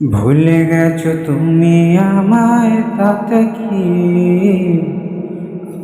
ভুলে গেছো তুমি আমায় তাতে কি?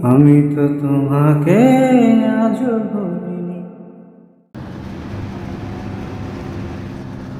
আমি তো তোমাকে আজও ভুলিনি।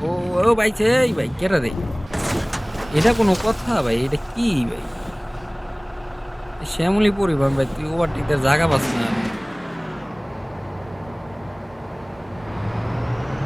ও ও ভাই, সেই ভাই কেটা রে? এটা কোনো কথা ভাই, এটা কি ভাই? শ্যামলি পরিবহন ভাই, তুই ওভারটেকের জায়গা পাস না।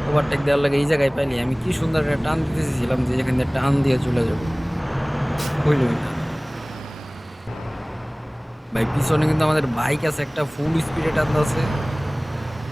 ওভারটেক দেওয়ার লাগে এই জায়গায় পাইলি। আমি কি সুন্দর একটা টান দিতেছিলাম যে দিয়ে টান দিয়ে চলে যাব। না। ভাই, পিছনে কিন্তু আমাদের বাইক আছে, একটা ফুল স্পিডে টান আছে।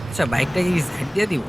আচ্ছা বাইকটাকে কি সাইড দিয়ে দিব?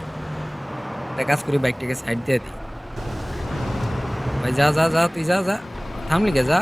একটা কাজ করি, বাইকটাকে সাইড দিয়ে দিই। ভাই, যা যা যা, তুই যা যা। থামলি কে, যা।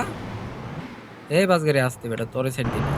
এই বাস গাড়ি আসতে বেটা, তোরে সাইড দিবি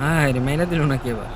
হ্যাঁ রে মাইনা দিল নাকি এবার?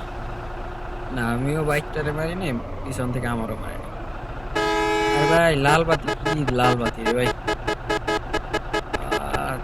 না, আমিও বাইকটারে মারিনি, পিছন থেকে আমারও মারিনি। আরে ভাই, লাল বাতি, কি লাল বাতি রে ভাই।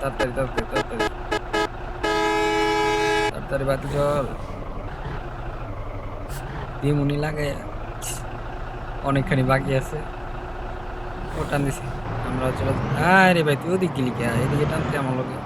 তাড়াতাড়ি তাড়াতাড়ি তাড়াতাড়ি। তাড়াতাড়ি বাতি চল দিমুনি লাগে অনেকখানি বাকি আছে। ও টান দিছি আমরা চলে আরে ভাই, তুই ওদিক গেলি কে এদিকে টানতে আমার লোকে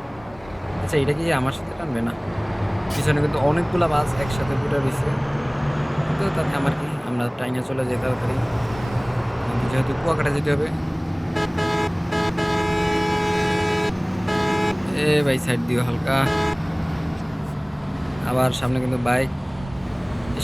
আচ্ছা এটা কি আমার সাথে টানবে না? পিছনে কিন্তু অনেকগুলা বাস একসাথে ঘুরে রয়েছে তো তাতে আমার কি? আমরা টাইনে চলে যেতে পারি যেহেতু কুয়াকাটা যেতে হবে। এ ভাই সাইড দিও হালকা। আবার সামনে কিন্তু বাইক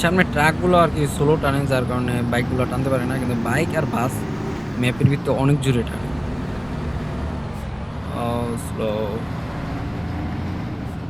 সামনে ট্রাকগুলো আর কি স্লো টানে, যার কারণে বাইকগুলো টানতে পারে না। কিন্তু বাইক আর বাস ম্যাপের ভিতরে অনেক জোরে টানে।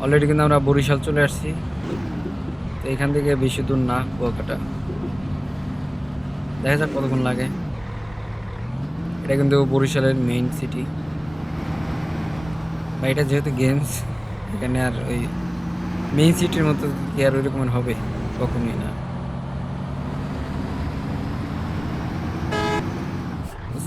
অলরেডি কিন্তু আমরা বরিশাল চলে আসছি। এখান থেকে বেশি দূর না কুয়াকাটা দেখা যাক কতক্ষণ লাগে। এটা কিন্তু বরিশালের মেইন সিটি বা এটা যেহেতু গেমস এখানে আর ওই মেইন সিটির মতো কি আর ওই রকমের হবে? কখনোই না।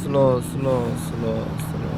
স্লো স্লো স্লো স্লো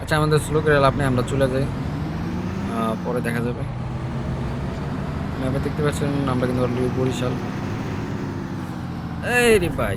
আচ্ছা আমাদের স্লো করে লাভ নেই আমরা চলে যাই। পরে দেখা যাবে। ম্যাপে দেখতে পাচ্ছেন, আমরা কিন্তু অলরেডি বরিশাল। এই রে ভাই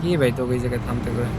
কি ভাই তোকে এই জায়গায় থামতে করে?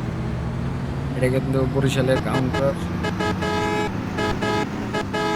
এটা কিন্তু বরিশালের কাউন্টার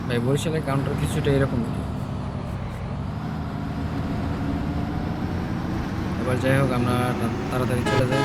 ভাই, বরিশালের কাউন্টার কিছুটা এরকম। এবার যাই হোক, আমরা তাড়াতাড়ি চলে যাই।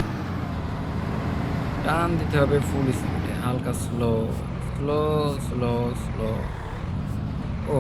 টান দিতে হবে ফুল স্পিডে হালকা স্লো স্লো স্লো স্লো ও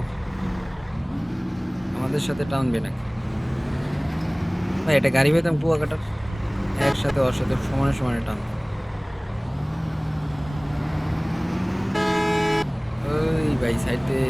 আমাদের সাথে টানবে নাকি? ভাই, এটা গাড়ি পেতাম কুয়াকাটার একসাথে ওর সাথে সমানে সমানে টান ওই ভাই, সাইডে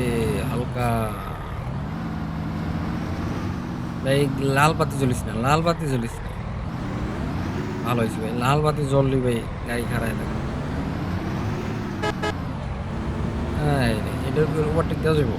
হালকা। ভাই, লাল বাতি জ্বলিস না, লাল বাতি জ্বলিস না। ভালো হয়েছে ভাই, লাল বাতি জ্বললি ভাই, গাড়ি খারাপ থাকে হ্যাঁ এটার উপর ওভারটেক দেওয়া যাব?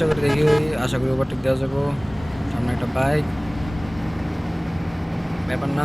চেষ্টা করে দেখি আশা করি ওভারটেক দেওয়া যাব। সামনে একটা বাইক ব্যাপার না।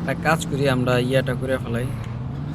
একটা কাজ করি, আমরা ইয়াটা করে ফেলাই।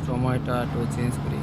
সময়টা একটু চেঞ্জ করি।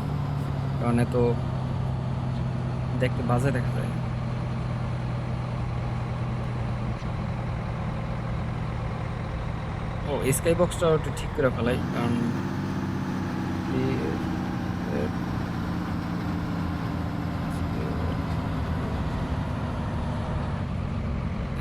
কারণ এত দেখতে বাজে দেখা যায়। ও স্কাই বক্সটাও একটু ঠিক করে ফেলাই। কারণ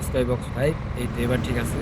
স্কাই বক্স ফাইভ এই তো এবার ঠিক আছে।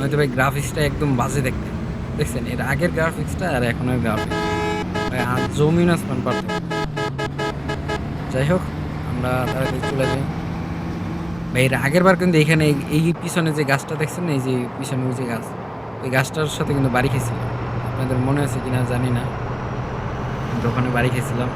নয়তো ভাই গ্রাফিক্সটা একদম বাজে দেখতে। দেখছেন? এর আগের গ্রাফিক্সটা আর এখনের গ্রাফিক্স ভাই, আর জমিন আসমান পার্থক্য। যাই হোক, আমরা তাড়াতাড়ি চলে যাই। ভাই, এর আগের বার কিন্তু এখানে এই- পিছনে যে গাছটা দেখছেন এই যে পিছনে যে গাছ। ওই গাছটার সাথে কিন্তু বাড়ি খেয়েছিলাম। আপনাদের মনে আছে কিনা জানি না। ওখানে বাড়ি খেয়েছিলাম।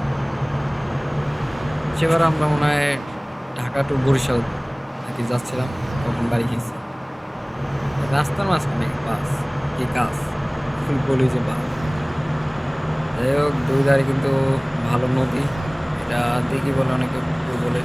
সেবার আমরা মনে হয় ঢাকা টু বরিশাল আর কি যাচ্ছিলাম, তখন বাড়ি খেয়েছি রাস্তার মাঝখানে বাস কি কাজ ফুল বলি যে বাস যাই হোক, দুই ধারে কিন্তু ভালো নদী, এটা দেখি বলে অনেকে বলে।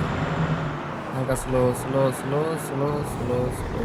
হালকা slow slow slow slow slow slow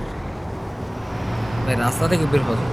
ভাই, রাস্তা থেকে বের হওয়া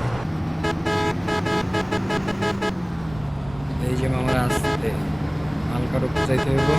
এই যে আমার আসতে হালকার উপর যাইতে হইব।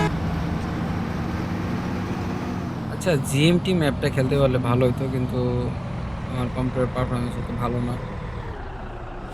আচ্ছা জিএমটি ম্যাপটা খেলতে পারলে ভালো হতো কিন্তু আমার কম্পিউটার পারফরমেন্স অত ভালো না।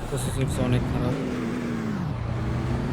প্রসেসর অনেক খারাপ।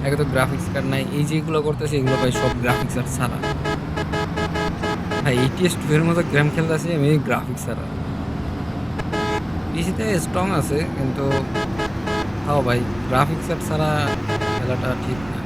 একে তো গ্রাফিক্স কার্ড নাই, এই যেগুলো করতেছে, এগুলো ভাই সব গ্রাফিক্স আর ছাড়া। ভাই এইটিএস টু এর মতো গেম খেলতেছি আমি গ্রাফিক্স ছাড়া। পিসিতে স্ট্রং আছে, কিন্তু তাও ভাই গ্রাফিক্স আর ছাড়া খেলাটা ঠিক না।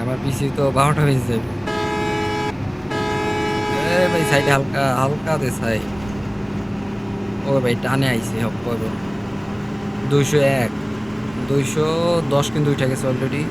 আমার পিসি তো বারোটা বেজে যাবে। ভাই সাইডে হালকা হালকা দে সাই। ও ভাই, টানে আইছে, হক করব দুইশো এক, দুইশো দশ কিন্তু উঠে গেছে অলরেডি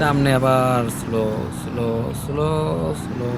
সামনে আবার স্লো স্লো স্লো স্লো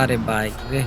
আরে বাইক রে।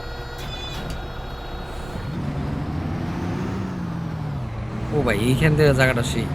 ও ভাই, এইখান থেকে জায়গাটা সেই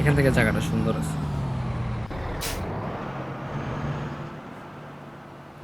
এখান থেকে জায়গাটা সুন্দর আছে।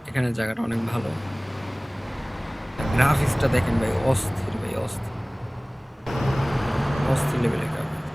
এখানে জায়গাটা অনেক ভালো। গ্রাফিক্সটা দেখেন ভাই, অস্থির ভাই, অস্থির। অস্থির লেভেলের গ্রাফিক্স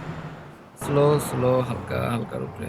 স্লো স্লো হালকা হালকার উপরে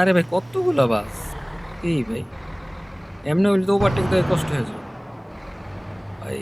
আরে ভাই, কতগুলো বাস? এই ভাই। এমনি হইলে তো ওভারটেক দেওয়া কষ্ট হয়ে যাবে। ভাই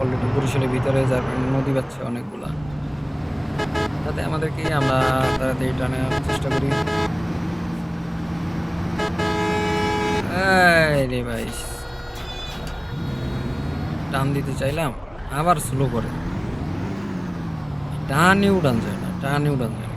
অলরেডি বরিশালের ভিতরে যার কারণে নদী পাচ্ছে অনেকগুলা। তাতে আমাদেরকে আমরা তাড়াতাড়ি টানে আনার চেষ্টা করি এই রে ভাই। টান দিতে চাইলাম, আবার স্লো করে। টানে উড়ান যায় না, টানে উড়ান যায়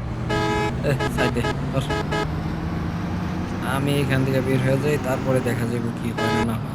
সাইডে আমি এখান থেকে বের হয়ে যাই, তারপরে দেখা যাবে কি হয় না না হয়।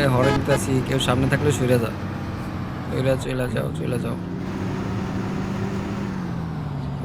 এই হরে দিতেছি, কেউ সামনে থাকলে সরে যা। সরে চলে যাও চলে যাও।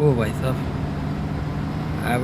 ও ভাই সাহ আমি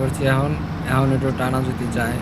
বলছি, এখন এখন একটু টানা যদি যায়।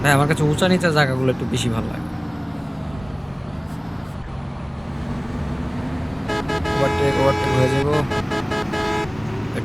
ভাই, আমার কাছে উঁচা নিচা জায়গাগুলো একটু বেশি ভালো লাগে।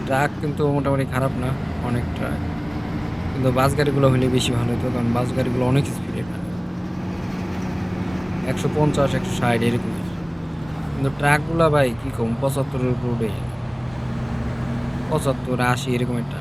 ট্রাক কিন্তু মোটামুটি খারাপ না, অনেক ট্রাক কিন্তু বাস গাড়িগুলো হলে বেশি ভালো হতো, কারণ বাস গাড়িগুলো অনেক স্পিডে একশো পঞ্চাশ, একশো ষাট, এরকম। কিন্তু ট্রাকগুলো ভাই, কী কম? পঁচাত্তরের উপর। পঁচাত্তর, আশি, এরকম একটা।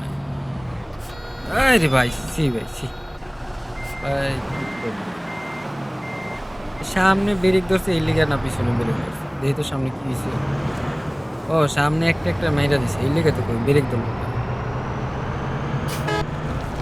এই রে ভাই, সি ভাই, সি। সামনে ব্রেক ধরছে, এই লিগা না পিছনে ব্রেক ধরছে। দেখি তো সামনে কি হয়েছে? ও, সামনে একটা একটা মাইরা দিছে, এই লিগা তো কই, ব্রেক ধরলো।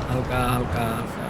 হালকা হালকা হালকা।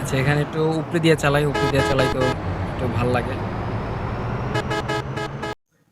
আচ্ছা এখানে একটু উপরে দিয়ে চালাই, উপরে দিয়ে চালাই তো একটু ভালো লাগে।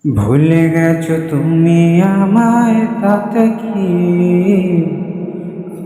ভুলে গেছো তুমি আমায় তাতে কি?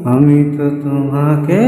আমি তো তোমাকে